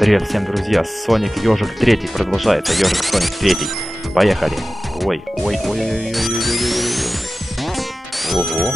Привет всем, друзья! Соник Ёжик 3 продолжается. Ёжик Соник 3. Поехали! Ой, ой, ой, ой, ой, ой, ой, ой, ой, ой. Ого!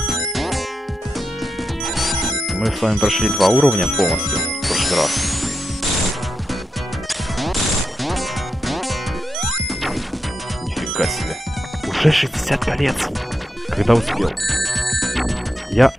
Мы с вами прошли два уровня полностью в прошлый раз. Нифига себе. Уже 60 колец. Когда успел? Я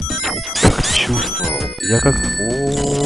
как чувствовал. Я как... О -о -о -о.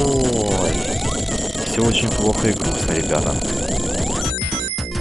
Все очень плохо и грустно, ребята.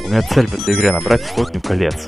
У меня цель в этой игре набрать сотню колец.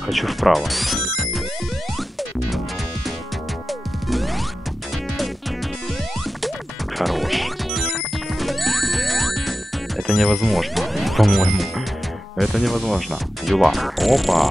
Хочу вправо. Хорош. Это невозможно, по-моему. Это невозможно. Юла. Опа.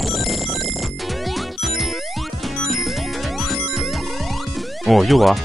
О, Юла.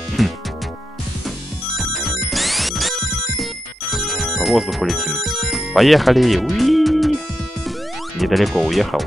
По воздуху летим. Поехали! Уи! Недалеко уехал.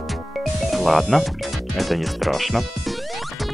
Ладно, это не страшно.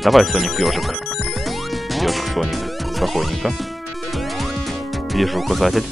Давай, Соник, ежик. Ежик, Соник. Спокойненько. Вижу указатель.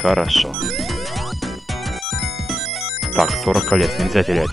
Хорошо. Так, 40 колец, нельзя терять.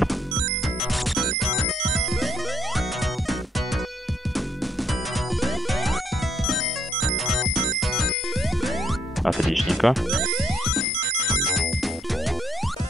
Отличненько.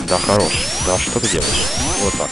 Да, хорош. Да, что ты делаешь? Вот так.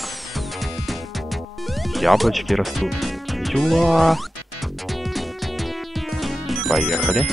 Яблочки растут. Юла! Поехали.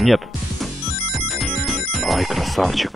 Нет. Ай, красавчик.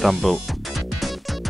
Там был...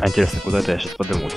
Интересно, куда это я сейчас подымусь?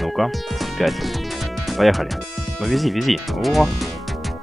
Ну-ка, 5. Поехали. Ну вези, вези. О,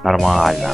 нормально.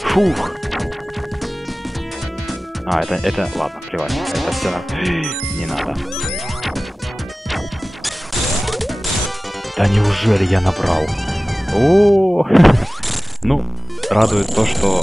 Фух. А, это, это, ладно, плевать. Это все на... Не надо. Да неужели я набрал? О, ну, радует то, что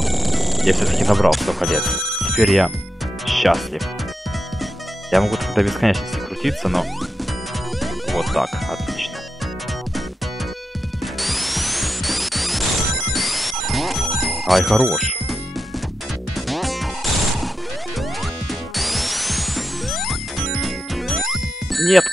я все-таки набрал столько лет. Теперь я счастлив. Я могу тут до бесконечности крутиться, но Ай, хорош. Нет.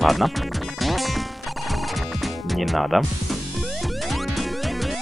Ладно. Не надо.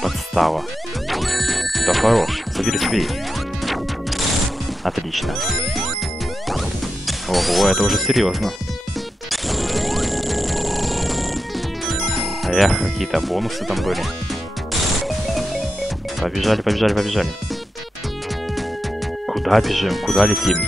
Подстава. Да хорош. Забери, забери. Отлично. Ого, это уже серьезно. Эх, какие-то бонусы там были. Побежали, побежали, побежали. Куда бежим? Куда летим?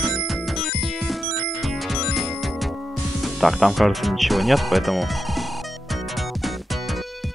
Так, там, кажется, ничего нет, поэтому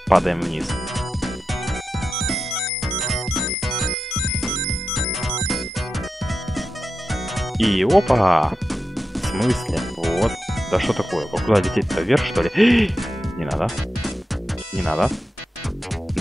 падаем вниз. И опа! В смысле? Вот. Да что такое? Куда лететь-то? Вверх, что ли? Не надо. Не надо.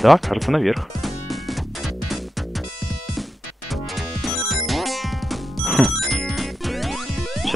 Да, кажется, наверх.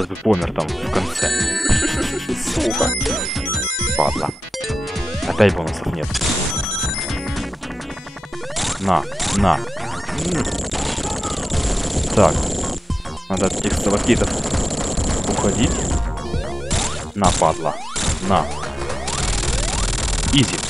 Бы помер там в конце. Сука. Падла. Опять бонусов нет. На, на. Так. Надо от этих сталактитов уходить. На, падла. На. Изи.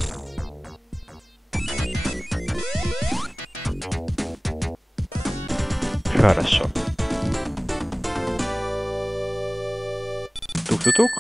Тук-тук-тук.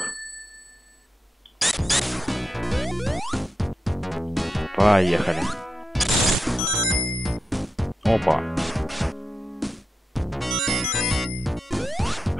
Поехали. Опа.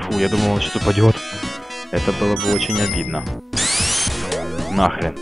Фу, я думал, он сейчас упадет. Это было бы очень обидно. Нахрен.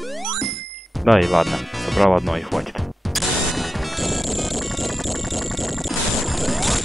Да и ладно, собрал одно и хватит.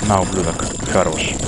На, ублюдок, хорош.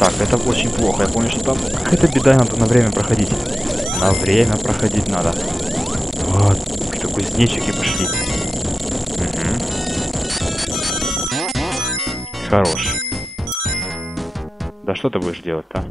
Так, это очень плохо. Я помню, что там какая-то беда, надо на время проходить. На время проходить надо. Вот, какие-то кузнечики пошли. Угу. Хорош. Да что ты будешь делать-то?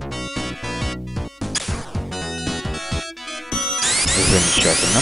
Замечательно.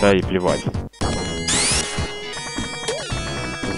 Да и плевать.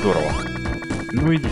Здорово. Ну иди.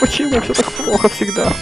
Почему все так плохо всегда?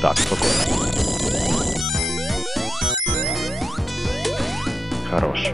Так, спокойно. Хорош.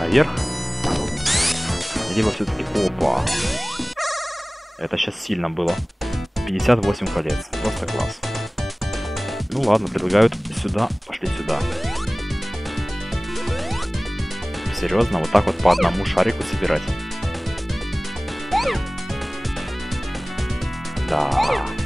Наверх. Либо все-таки... Опа. Это сейчас сильно было. 58 колец. Просто класс. Ну ладно, предлагают сюда. Пошли сюда. Серьезно, вот так вот по одному шарику собирать. Да,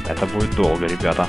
это будет долго, ребята.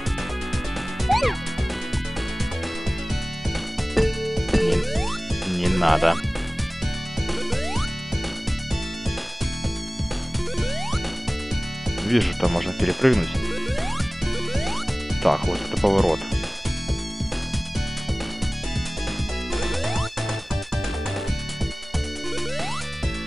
Не, не надо. Вижу, там можно перепрыгнуть. Так, вот это поворот.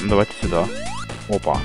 Давайте сюда. Опа.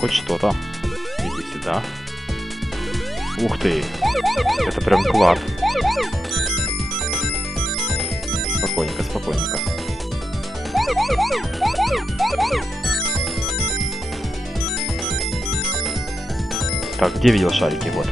Хоть что-то. Иди сюда. Ух ты. Это прям клад. Спокойненько, спокойненько. Так, где видел шарики? Вот.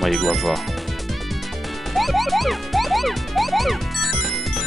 Мои глаза.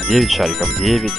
9 шариков, 9.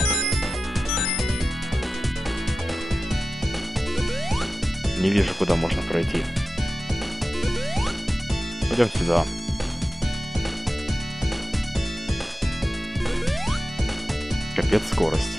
Не вижу, куда можно пройти. Пойдем сюда. Капец скорость.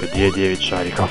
Где 9 шариков?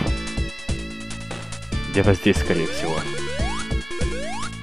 Где-то здесь, скорее всего.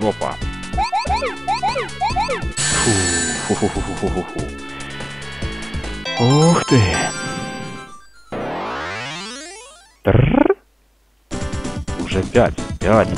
Опа. Фу, фу, фу, фу, фу, фу. Ух ты. Трррр. Уже пять. Пять.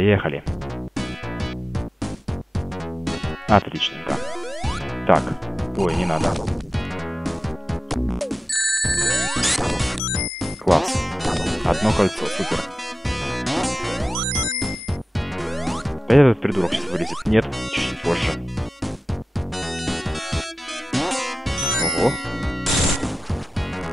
Поехали. Отличненько. Так. Ой, не надо. Класс. Одно кольцо, супер. А этот придурок сейчас вылезет. Нет, чуть-чуть позже.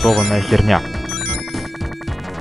Заскриптованная херня.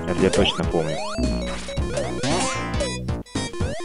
Это я точно помню.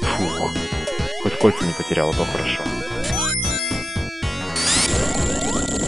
Фух. Хоть кольца не потерял, то хорошо.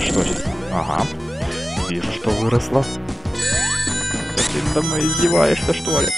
Что здесь? Ага. Вижу, что выросло. Да ты надо мной издеваешься, что ли?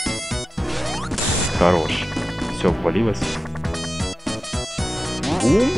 Хорош. Все ввалилось. Бум.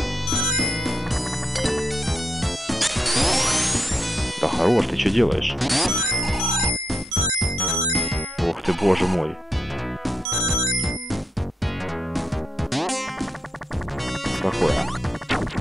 Хорош, ты что делаешь? Ох ты, боже мой. Спокойно.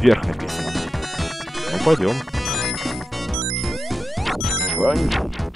Вверх написано. Ну, пойдем.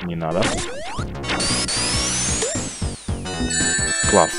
Не надо. Класс.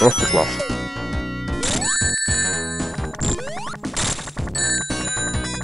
Просто класс.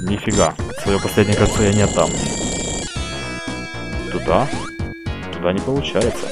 Нифига. Свое последнее кольцо я не отдам. Туда? Туда не получается.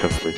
Козлы.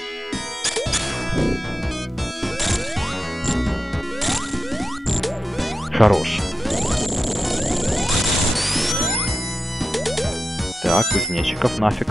Хорош. Так, кузнечиков нафиг.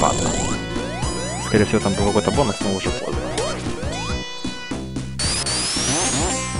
Ладно. Скорее всего, там был какой-то бонус, но уже поздно.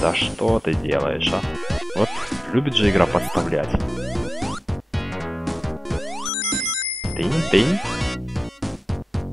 Да что ты делаешь, а? Вот любит же игра подставлять. Тынь-тынь.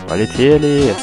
Полетели!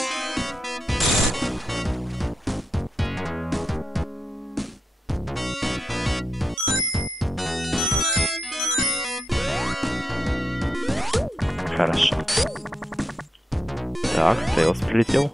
Хорошо. Так, Тейлс прилетел.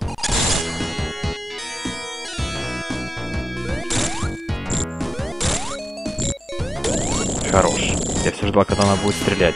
Все ждал, когда она будет стрелять.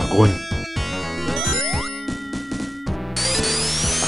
Огонь.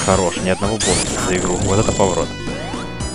Хорош, ни одного бонуса за игру. Вот это поворот.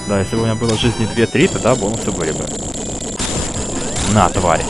Да, если бы у меня было жизни 2-3, тогда бонусы были бы. На, тварь.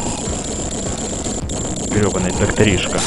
Гребаный докторишка.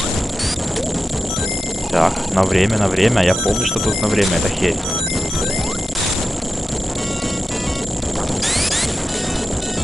Так, на время, на время. Я помню, что тут на время это херь.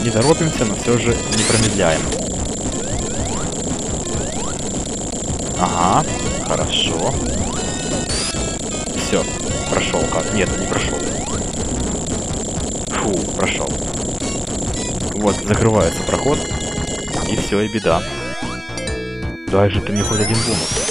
Не торопимся, но все же не промедляем. Ага, хорошо. Все, прошел как? Нет, не прошел. Фу, прошел. Вот, закрывается проход. И все, и беда. Дай же ты мне хоть один бонус.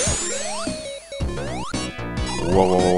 Воу-воу-воу,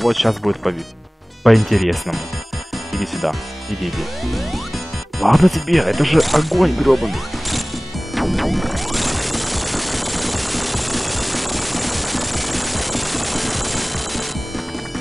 вот сейчас будет по по-интересному. Иди сюда, иди, иди. Ладно тебе, это же огонь гребаный.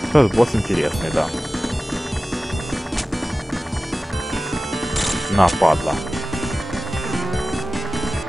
Этот босс интересный, да. На, падла.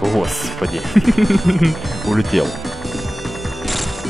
Господи. Улетел.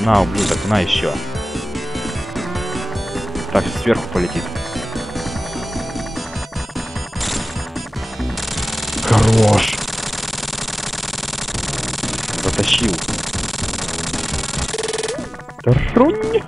На, ублюдок, на еще. Так, сверху полетит. Хорош. Затащил. Трунь.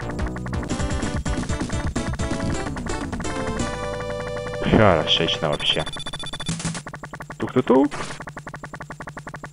Хорошечно вообще. Тук-тук-тук.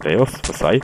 Тейлс, спасай.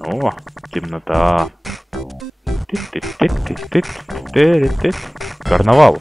О, темнота. Карнавал.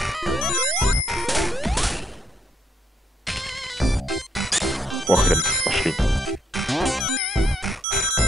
Похрен, пошли.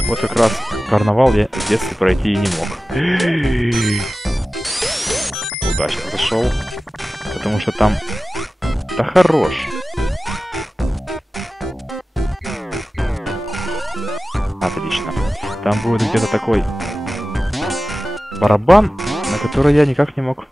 Вот как раз карнавал я в детстве пройти и не мог. Удачно зашел. Потому что там... Да хорош. Отлично. Там будет где-то такой барабан, на который я никак не мог...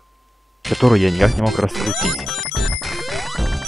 Который я никак не мог раскрутить.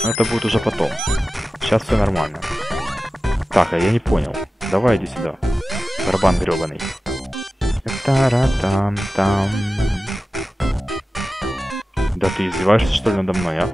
Но это будет уже потом. Сейчас все нормально. Так, а я не понял. Давай иди сюда. Барабан гребаный. Тара-там-там. Да ты издеваешься, что ли, надо мной, а?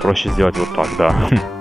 Проще сделать вот так, да.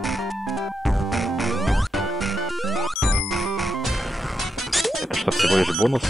Лишь бонус?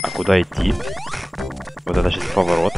А куда идти? Вот это сейчас поворот.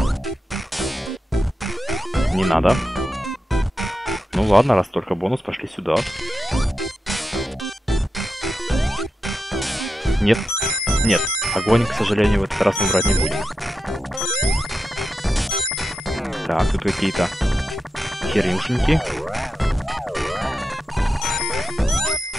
Не надо. Ну ладно, раз только бонус, пошли сюда. Нет. Нет. Огонь, к сожалению, в этот раз мы брать не будем. Так, тут какие-то херюшеньки.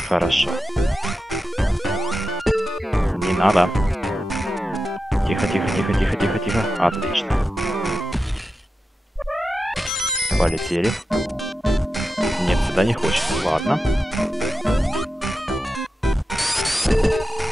Хорошо. Не надо. Тихо, тихо, тихо, тихо, тихо, тихо. Отлично. Полетели. Нет, сюда не хочет. Ладно.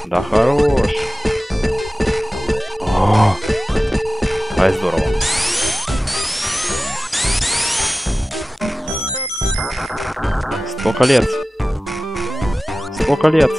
Да хорош. Ай, здорово. Сто колец. Сто колец.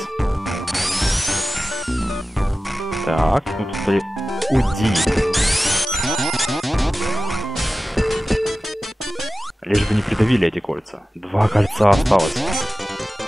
Придавили эти кольца. Два кольца осталось.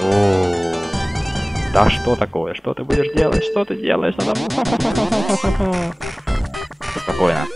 -о. Да что такое? Что ты будешь делать? Что ты делаешь? Надо... Спокойно.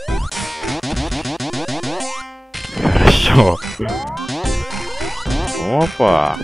Хорошо. Опа.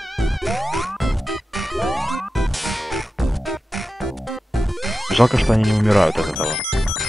Жалко, что они не умирают от этого.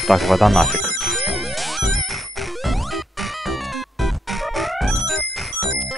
Так, вода нафиг.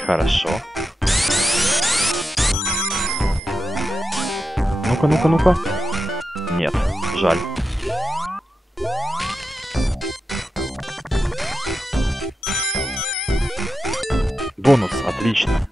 Хорошо. Ну-ка, ну-ка, ну-ка. Нет, жаль. Бонус, отлично.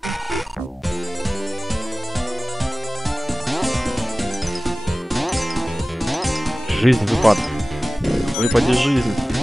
Жизнь выпад. Выпади жизнь.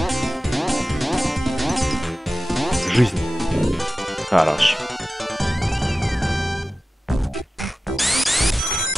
Хорошо.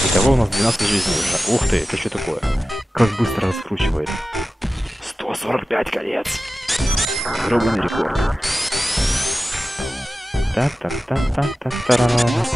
Итого у нас 12 жизней уже. Ух ты, это что такое? Как быстро раскручивает. 145 колец. Гробаный рекорд. та та та та та та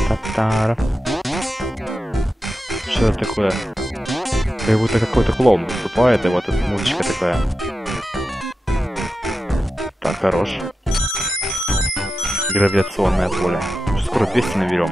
та та Что это такое? Как будто какой-то клоун выступает, и вот эта музычка такая. Так, хорош. Гравитационное поле. Скоро 200 наберем.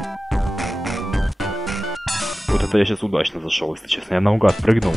Вот это я сейчас удачно зашел, если честно. Я наугад прыгнул.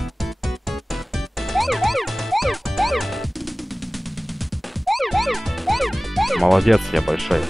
Молодец, я большой.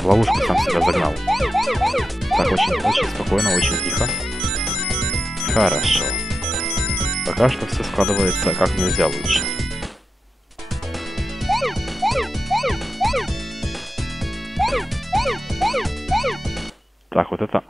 В ловушку сам себя загнал. Так, очень, очень спокойно, очень тихо. Хорошо. Пока что все складывается как нельзя лучше. Так, вот это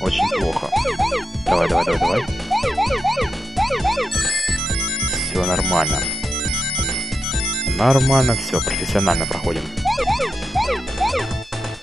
очень плохо. Давай, давай, давай, давай. Все нормально. Нормально все, профессионально проходим.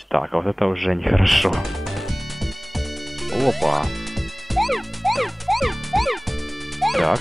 Так, а вот это уже нехорошо. Опа. Так.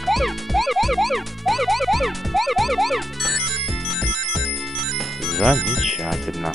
Замечательно.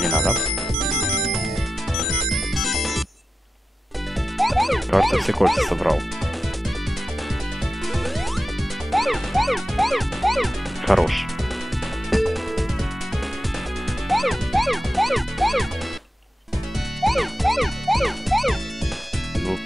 Не надо. Кажется, все кольца собрал. Хорош.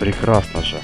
Прекрасно же.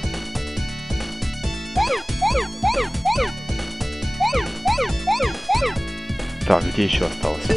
Так, где еще осталось?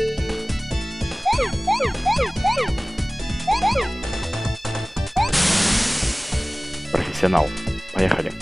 Профессионал. Поехали.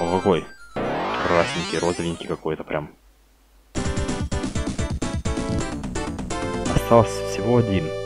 О, какой. Красненький, розовенький какой-то прям. Остался всего один.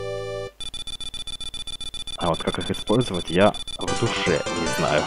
А вот как их использовать, я в душе не знаю.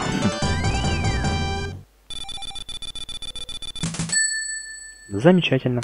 Замечательно.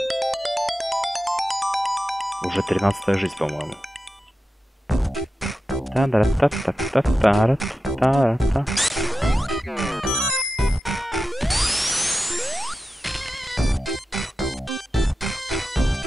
Уже 13 жизнь, по-моему. та да та та та та та та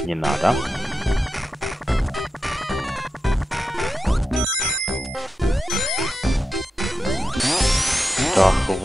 Не надо.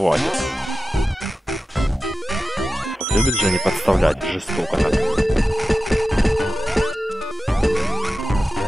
Хватит. Любит же не подставлять жестоко.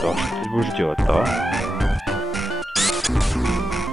Да, что ты будешь делать, да?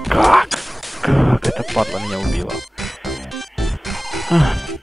Как? Как эта падла меня убила?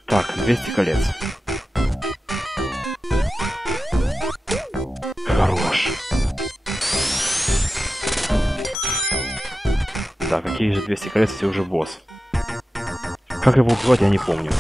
Так, 200 колец. Хорош. Да, какие же 200 колец, если уже босс. Как его убивать, я не помню.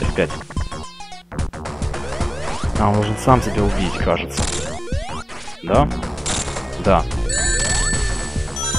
F5. А, он должен сам себя убить, кажется. Да? Да.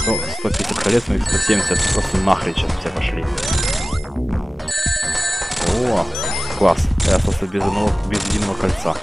100, 150 колец, ну и 170 просто нахрен сейчас все пошли. О, класс. Я остался без одного, без единого кольца.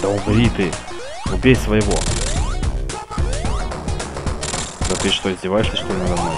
Да умри ты. Убей своего. Ты что, издеваешься что ли надо мной?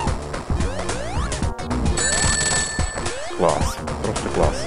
Класс. Просто класс.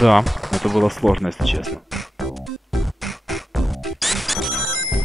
Да, это было сложно, если честно.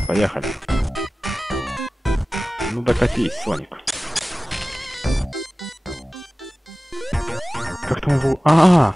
Поехали. Ну докатись, Соник. Как там его... А, -а, а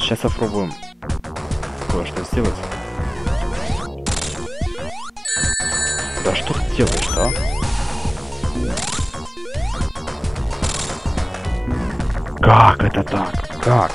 Сейчас попробуем кое-что сделать. Да что ты делаешь-то, а? Как это так? Как?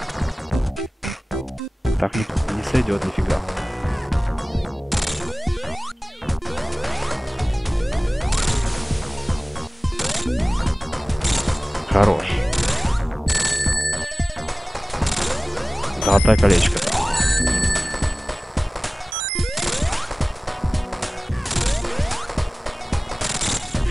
Так не, не сойдет нифига. Хорош. Золотое колечко.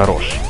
Хорош.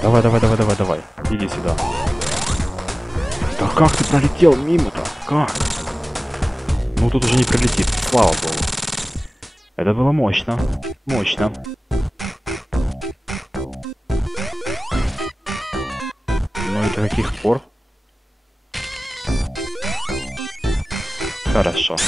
Давай, давай, давай, давай, давай. Иди сюда. Да как ты пролетел мимо-то? Как? Ну тут уже не пролетит, слава богу. Это было мощно. Мощно. Ну и до каких пор? Хорошо.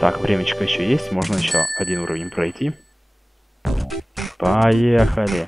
Так, времечко еще есть, можно еще один уровень пройти. Поехали.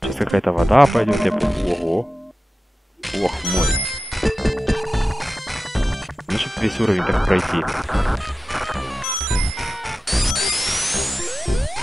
Сейчас какая-то вода пойдет, я Ого. Ох, мой. Ну, чтобы весь уровень так пройти.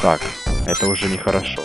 Так, это уже нехорошо.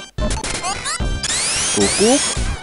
Ку-ку.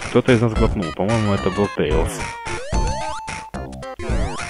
Кто-то из нас глотнул. По-моему, это был Тейлз.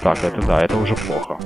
Так, это да, это уже плохо.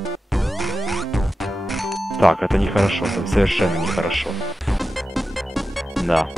Так, это нехорошо, совершенно нехорошо. Да.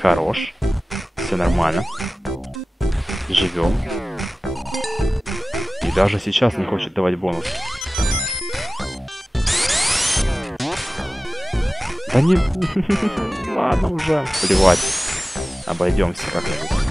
Хорош. Все нормально. Живем. И даже сейчас не хочет давать бонус. Да не... Ладно уже. Плевать. Обойдемся как-нибудь.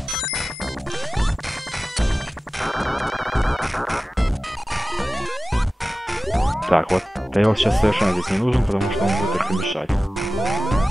Так, вот Тейл сейчас совершенно здесь не нужен, потому что он будет только мешать.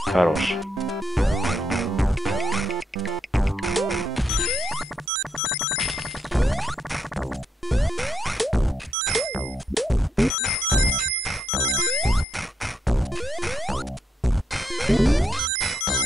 Хорош.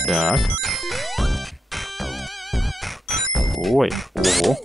Так. Ой, ого.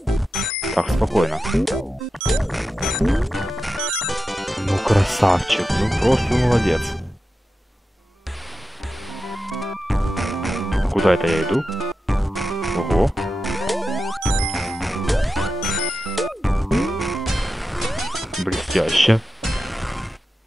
Так, спокойно. Красавчик, ну просто молодец. Куда это я иду? Ого. Блестяще.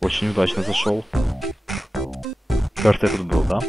Очень удачно зашел. Кажется, я тут был, да?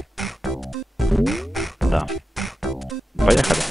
Да. Поехали.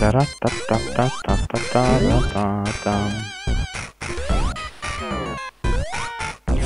Та-ра-та-та-та-та-та-та-та-та.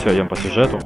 Все, идем по сюжету.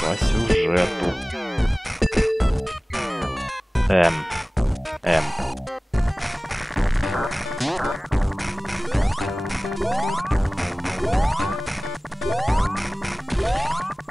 По сюжету. М. М.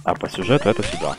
А по сюжету это сюда.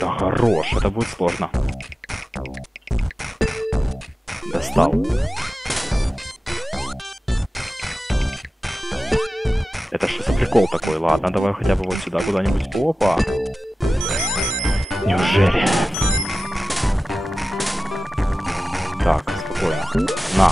Да хорош, это будет сложно. Достал. Прикол такой? Ладно, давай хотя бы вот сюда куда-нибудь. Опа! Неужели? Так, спокойно. На.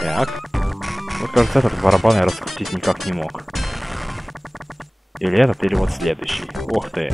Так. Вот кажется, этот барабан я раскрутить никак не мог. Или этот, или вот следующий. Ох ты.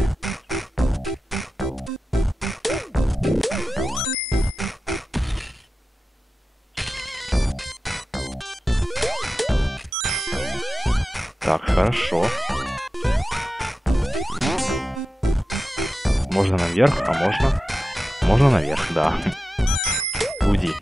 Можно наверх, а можно... Можно наверх, да. Уди.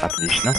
Отлично.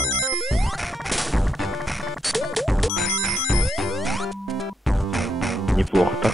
Неплохо так.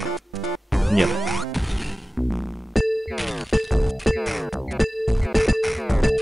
Нет.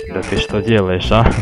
Да ты что делаешь, а?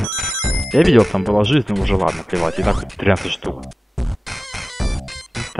Я видел, там была жизнь, но уже ладно, плевать. И так 13 штук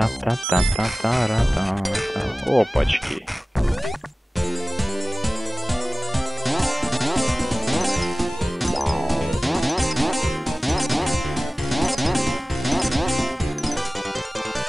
та та та та та ра та та Опачки.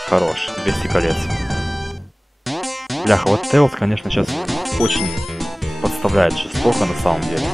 Хорош, 200 колец. Бляха, вот Тейлс, конечно, сейчас очень подставляет жестоко на самом деле.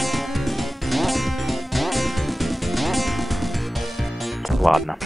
Ладно.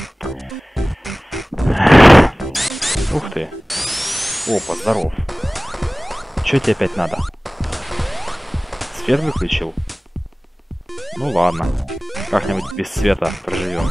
Опа, здоров. Чё тебе опять надо? Свет выключил? Ну ладно. Как-нибудь без света проживем.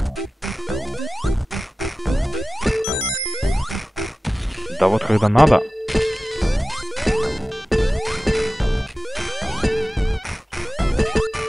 Да вот когда надо...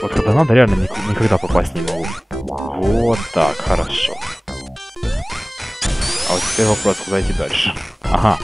Вот когда надо, реально никогда попасть не могу. Вот так, хорошо. А вот теперь вопрос, куда идти дальше. Ага,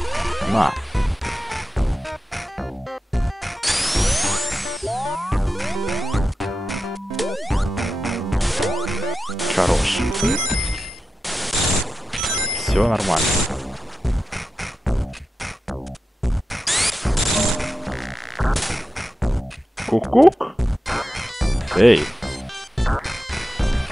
на.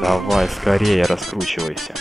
Давай скорее раскручивайся.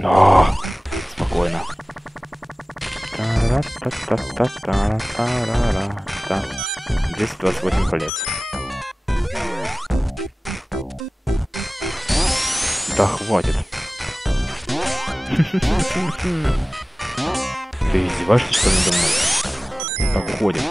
Но! Спокойно. Та-ра-та-та-та-та-ра-ра-ра. 228 колец. Да хватит. Ты издеваешься, что ли, надо уходим.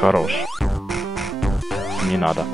Хорош. Не надо.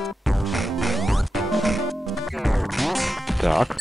Так.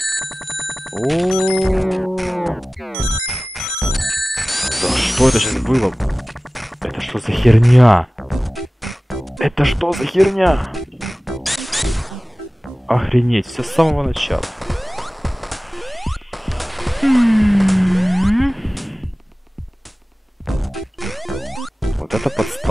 О -о -о да что это сейчас было? Это что за херня? Это что за херня? Охренеть, все с самого начала.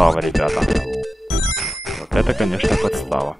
Подстава, ребята. Вот это, конечно, подстава.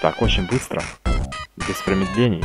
Так, очень быстро. Без промедлений.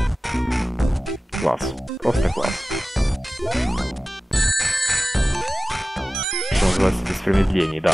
Класс. Просто класс. Что называется без промедлений, да.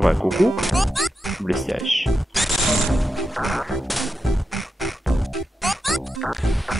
Давай, кукук. Блестяще.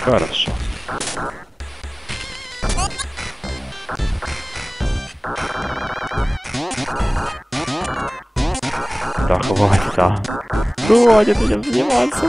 Хорошо. Да хватит, а. Хватит этим заниматься.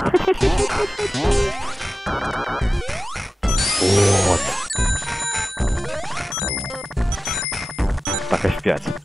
Вот. Так, F5.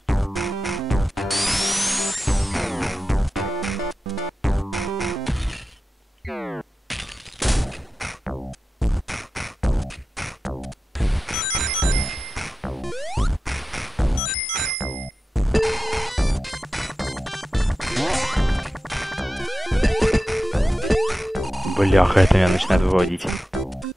Бляха, это меня начинает выводить.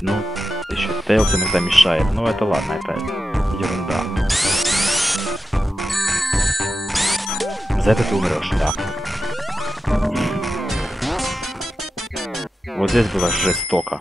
Ну, еще Тейлс иногда мешает. Ну, это ладно, это ерунда. За это ты умрешь, да. Вот здесь было жестоко.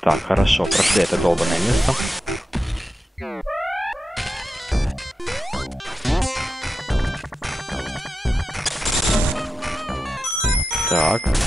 Так, хорошо, прошли это долбанное место.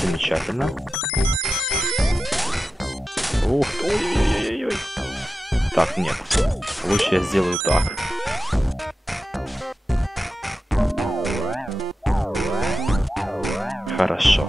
Замечательно. Ух, ой-ой-ой-ой. Так, нет. Лучше я сделаю так. Хорошо.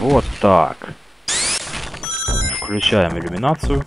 Вот так. Включаем иллюминацию.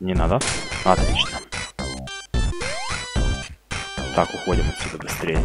Не надо. Отлично. Так, уходим отсюда быстрее.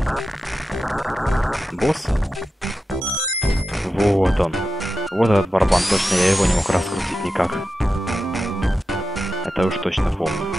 Босс? Вот он. Вот этот барабан, точно я его не мог раскрутить никак. Это уж точно помню.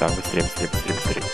Так, быстрее, быстрее, быстрее, быстрее.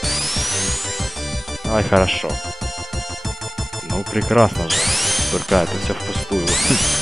Ай, хорошо. Ну, прекрасно же. Только это все впустую.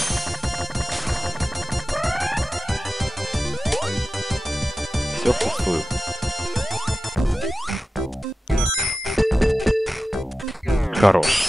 Хорош.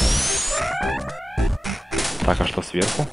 Так, а что сверху?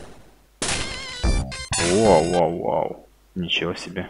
Вау, вау, вау. Ничего себе.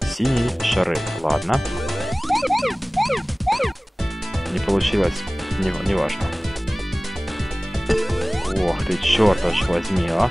Синие шары. Ладно. Не получилось. Не, не важно. Ох ты, черт возьми, а.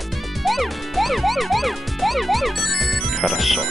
Хорошо.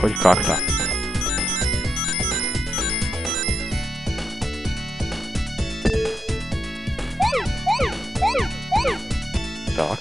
Хоть как-то. Так.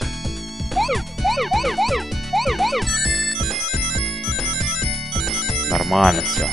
Нормально все.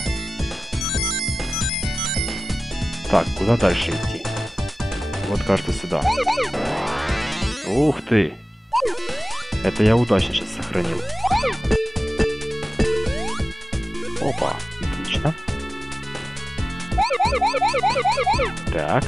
Так, куда дальше идти? Вот, кажется, сюда. Ух ты! Это я удачно сейчас сохранил. Опа, отлично. Так.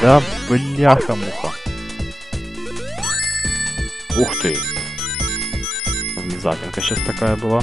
Да, бляха-муха. Ух ты. Внезапинка сейчас такая была.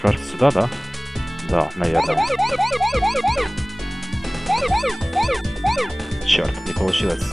Кажется, сюда, да? Да, наверное. Черт, не получилось.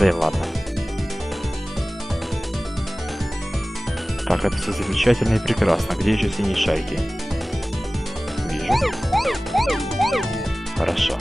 Да и ладно. Так, это все замечательно и прекрасно. Где еще синие шайки? Вижу. Хорошо.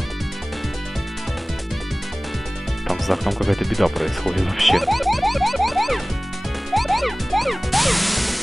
За окном какая-то беда происходит вообще.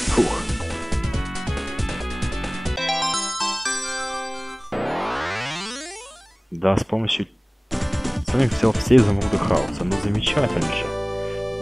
Фух. Да, с помощью... Соник взял все изумруды хаоса. Ну замечательно же.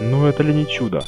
Ну это ли не чудо?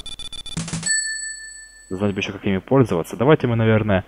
Знать бы еще как ими пользоваться. Давайте мы, наверное...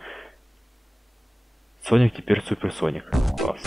Соник теперь Супер Соник. Класс.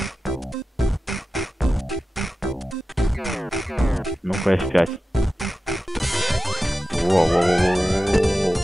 Ну-ка, F5. Воу-воу-воу-воу-воу.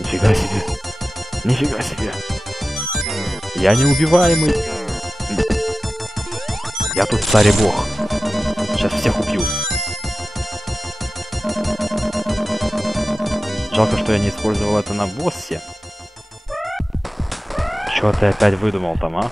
Нифига себе. Нифига себе. Я неубиваемый. Я тут царь и бог. Сейчас всех убью. Жалко, что я не использовал это на боссе. Чё ты опять выдумал там, а?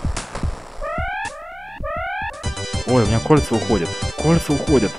Ой, у меня кольца уходят. Кольца уходят.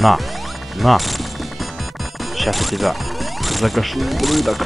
На, на. Сейчас я тебя загашу, ублюдок.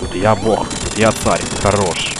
Тут я бог, тут я царь. Хорош.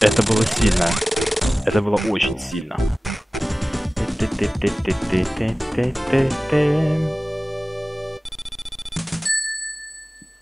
Это было сильно. Это было очень сильно.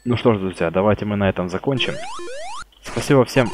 Ну что ж, друзья, давайте мы на этом закончим. Спасибо всем,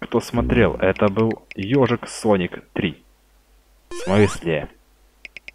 кто смотрел. Это был Ежик Соник 3. В смысле?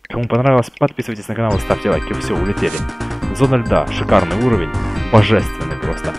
Кому понравилось, подписывайтесь на канал и ставьте лайки. Все, улетели. Зона льда. Шикарный уровень. Божественный просто.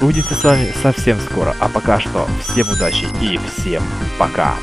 Увидимся с вами совсем скоро. А пока что, всем удачи и всем пока.